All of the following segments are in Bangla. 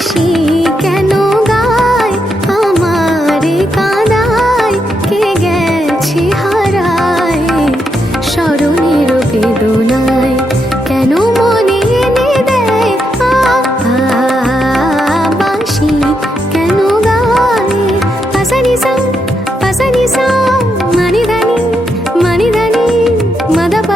心。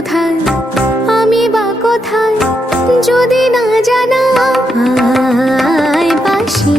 কোথায় আমি বা কোথায় যদি না জানা বাসি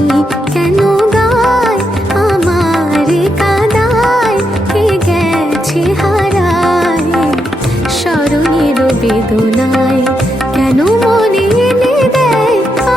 কেন গায় আমার কাদায় কে গেছে হারায় স্মরণের বেদনায় কেন মনে এনে দেয় আ,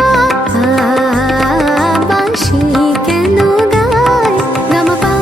কেন গায় গামা পা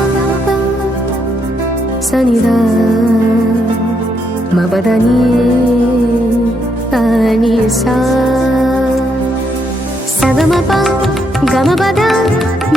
সনিদা మవదని అని సా. సగమప గమపద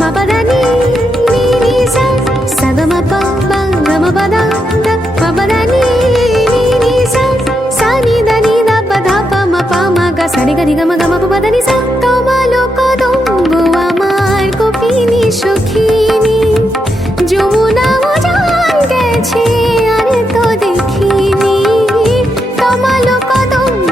మపదని సగమప గమపద మపదని సని దని ద పద పమ పమ గ సని గ గమ పదని సా.